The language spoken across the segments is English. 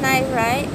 nice, right?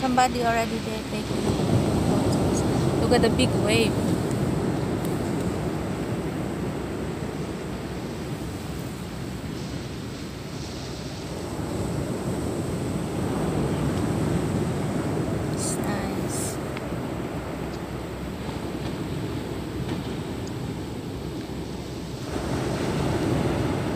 Somebody already there taking photos. Look at the big wave.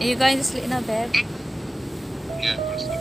Are you going to sleep now, babe? Yeah, go to sleep.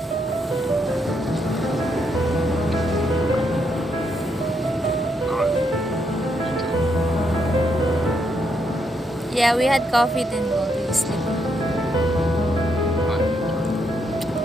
Yeah, we had coffee, then go to sleep.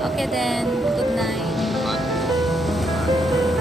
Okay then, good night.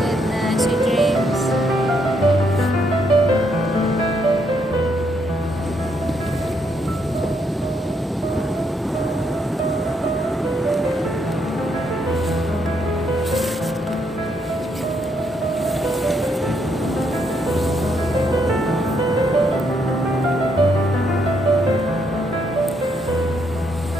Good night, sweet dreams.